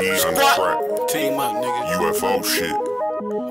D on the track. Team up, nigga. UFO shit.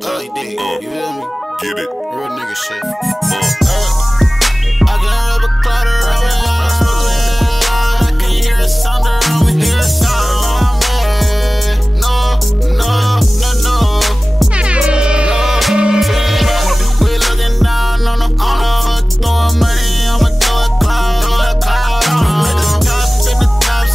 Totally dig. Uh. You feel me? Get it? Real nigga shit.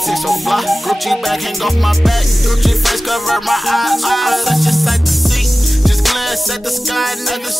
Tick so fly. Gucci bag hang off my back. Gucci face cover my eyes. eyes. Such a sight to see. Just glance at the sky, nigga.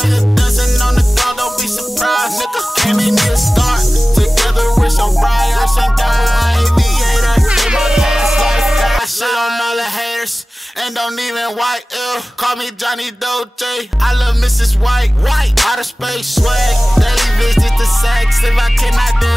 Nigga dancing on the ground. Don't be surprised, nigga. Came in here start. Together we're so bright. I with my aviator. In my past life, my shit on all the haters. And don't even white, ew. Call me Johnny Dolce. I love Mrs. White. White. Outer space swag. Daily visits to sex. If I cannot decide,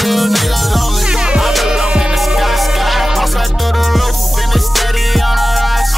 Real only. I belong in the sky, sky. Through the roof, steady on the rise.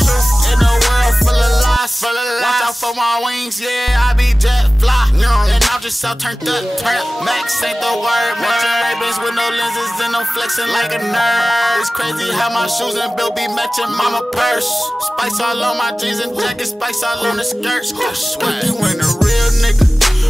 Truth. In a world full of lies. Watch out for my wings, yeah. I be jet fly. And I'm just out turned up, turn. Max ain't the word. Matching Ray-Bans with no lenses and I'm flexing like a nerd. It's crazy how my shoes and bill be matching mama purse. Spice all on my jeans and jacket, spice all on the skirts. When you ain't a real nigga.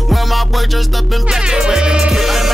When my boy dressed up in black, they.